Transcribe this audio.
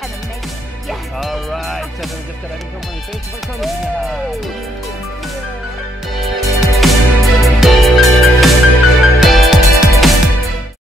and amazing. Yes. All right. So just come the